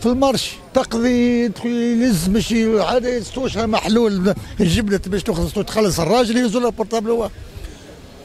في المرش تقضي يلز مش هذا يستوشها محلول الجبنة باش تاخذ تخلص الراجل يهزوا له البورتابل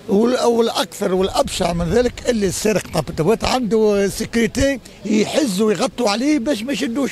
والأكثر والأبشع من ذلك اللي السارق طابت. عنده سكرتي يحزوا ويغطوا عليه باش ما يشدوش.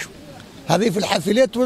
هذه في الحافلات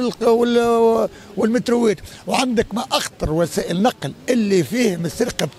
والمتروات وعندك ما أخطر وسائل نقل اللي فيه السرقة ب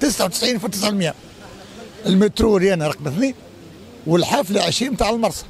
99.9% المترو ريانا رقم اثنين والحافلة 20 تاع المرسى.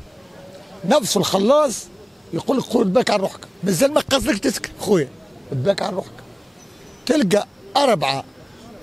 نفس الخلاص يقول لك خذ باك على روحك. مازال ما قصدك تسكت. خويا باك على روحك. تلقى أربعة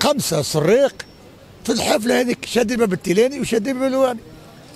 خمسة سراق في الحفلة هذيك شادين الباب التيلاني وشادين الباب الواني.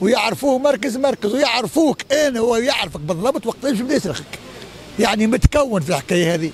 ويعرفوه مركز مركز ويعرفوك أنا هو يعرفك بالضبط وقت يمشي بدا يسرقك. يعني متكون في الحكاية هذه.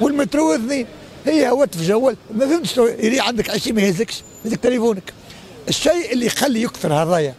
والمترو اثنين هي هوت في جوال ما فهمتش يري عندك عشي ما يهزكش. يهزك تليفونك. الشيء اللي يخلي يكثر هذايا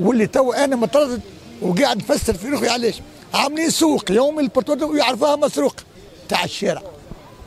واللي تو أنا متردد وقاعد نفسر في روحي علاش. عاملين سوق يوم البرتوت ويعرفوها مسروق. تاع الشارع.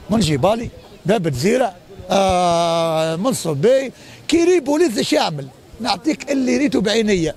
من جبالي باب الجزيرة آه منصب بي كيري بوليس إيش يعمل نعطيك اللي ريته بعيني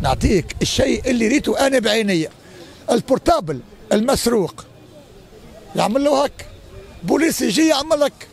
نعطيك الشيء اللي ريته أنا بعيني البورتابل المسروق. يعمل له هك بوليس يجي يعمل لك.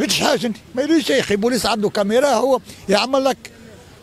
إيش حاجة أنت؟ ما يدريش يا أخي بوليس عنده كاميرا هو يعمل لك.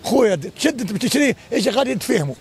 خويا تشد بتشتريه إيش غادي يتفهموا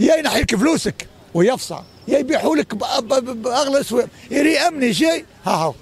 يا ينحي لك فلوسك ويفصع يا يبيعوا لك بأغلى اسواق يري أمني جاي ها هاو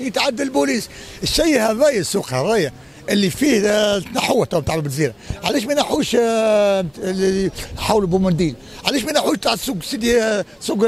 يتعدى البوليس. الشيء هذا السوق هذايا اللي فيه تنحوه تو تاع البزيره علاش ما ينحوش آه، اللي حول بومنديل علاش ما ينحوش تاع السوق سيدي آه، سوق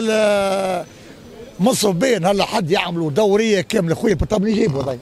مصر بين هلا حد يعملوا دورية كاملة. خويا منين جايبه هذا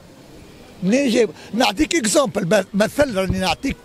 منين جايبه نعطيك exemple مثل راني نعطيك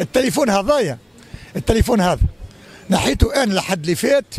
التليفون هذايا. التليفون هذا. نحيته أنا لحد اللي فات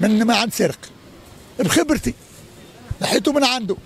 من ما عند سرق. بخبرتي. نحيته من عنده.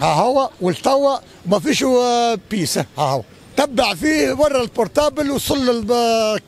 ها هو والتوا ما فيش puce ها هو. تبع فيه ورا ال portable وصل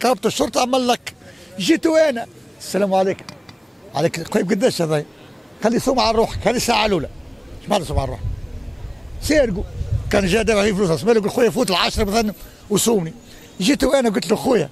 كابة الشرطة عمل لك. جيتوا أنا. السلام عليكم. عليك طيب قداش هذا خلي سمعة على روحك. خلي الساعة الأولى. سمعة على روحك سي رقوا كان جا دابا فيه فلوس اسمع يقول خويا فوت العشرة مثلا وصومني. جيت وأنا قلت له خويا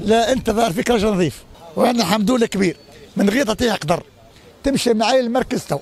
لا أنت ظاهر فيك راجل نظيف وأنا الحمد لله كبير من غير تعطيه قدر تمشي معايا المركز تو.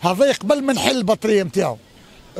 هذا قبل ما نحل البطاريه نتاعو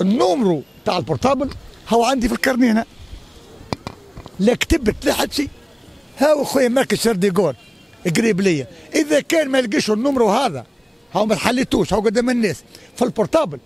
ال numéro تاع ال portable هو عندي في ال carnet هنا. لا كتبت لا حد شيء. هاو خويا مركز شارل ديغول قريب ليا. إذا كان ما لقيش ال numéro هذا هاو ما حليتوش هاو قدام الناس. في ال portable.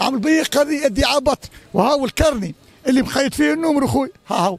عمل بي قضية ادعاء باطل وهاو ال carnet اللي مخيط فيه ال numéro خويا ها هاو.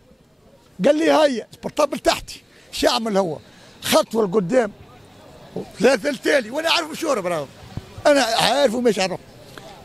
قال لي هيا ال portable تحتي. شو يعمل هو؟ خطوة لقدام. ثلاثة التالي وأنا عارف شو براو أنا عارف ومش عارف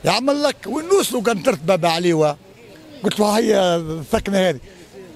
يعمل لك ونوصلوا قنطرت بابا عليه قلت له هيا الثكنه هذه.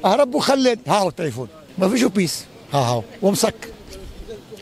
هرب وخلاني ها هو التليفون. ما فيش بيس ها هو ومسك.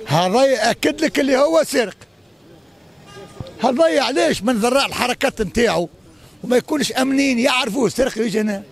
هذا يأكد لك اللي هو سرق هذا علاش من ذراع الحركات نتاعو؟ وما يكونش أمنين يعرفوه. سرق يجي هنا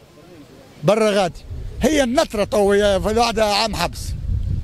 برا غادي. هي النطره تو في عام حبس.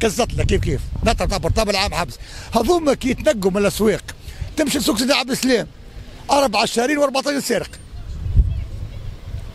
كزت لك كيف كيف. نطره تاع portable عام حبس. هذوما كي يتنقوا من الأسواق تمشي لسوق سيدي عبد السلام. أربع شهرين و14 سارق.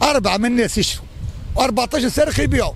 أربعة من الناس يشروا. و14 سارق يبيعوا.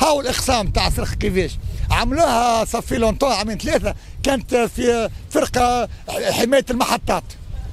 هاو الإقسام تاع سرق كيفاش؟ عملوها ça fait longtemps عامين ثلاثة. كانت في فرقة حماية المحطات.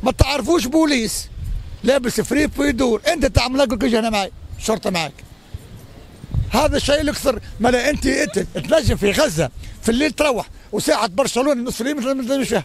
ما تعرفوش بوليس. لابس فريب ويدور انت تعمل لك أنا معي الشرطه معك هذا الشيء اللي أكثر ما أنت تنجم في غزة. في الليل تروح. وساعة برشلونة نصف الليل ما تنجمش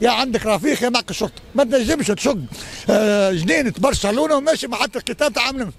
يا عندك رفيق يا معك الشرطة. ما تنجمش تشق آه، جنينة برشلونة وماشي مع حتى القتال تعامل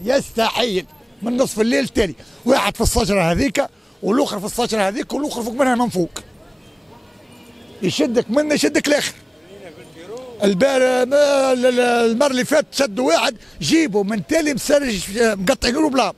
يستحيل. من نصف الليل التالي. واحد في الشجره هذيك. والاخر في الشجره هذيك والاخر فوق منها من فوق. يشدك من يشدك الآخر المر اللي فات شدوا واحد جيبوا من تالي مسرج مقطعين له بلا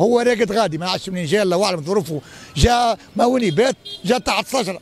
هو راقد غادي ما عادش منين جا الله اعلم ظروفه. جاء ما وين بات جاء تحت الشجره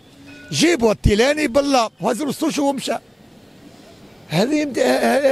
جيبوا التيلاني بالله وهزوا السوشي ومشى. هذه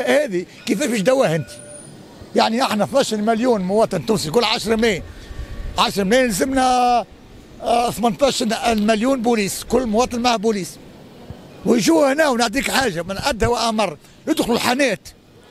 هذه كيفاش دواها انت؟ يعني إحنا 12 مليون مواطن تونسي كل 10 ملايين 10 ملايين لزمنا 18 آه، مليون بوليس كل مواطن معه بوليس. ويجوا هنا ونعطيك حاجة من أدى وأمر. يدخلوا الحانات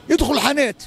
يدخلوا الحانات.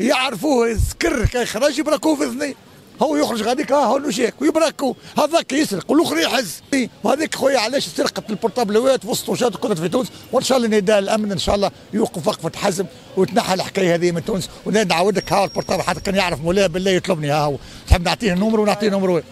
يعرفوه يسكر كي يخرج يبركوه في اذنيه هو يخرج غاديك ها هو نشيك ويبركوا هذاك يسرق والآخر يحز. وهذيك خويا علاش سرقت البورتابلوات وسط كنت في تونس. وإن شاء الله نداء الأمن إن شاء الله يوقف وقفة حزم وتنحى الحكاية هذه من تونس. ونعاودك ها ال portable حتى كان يعرف مولاه بالله يطلبني ها هو. تحب نعطيه النمر ونعطيه نمر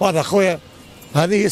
واضح خويا هذه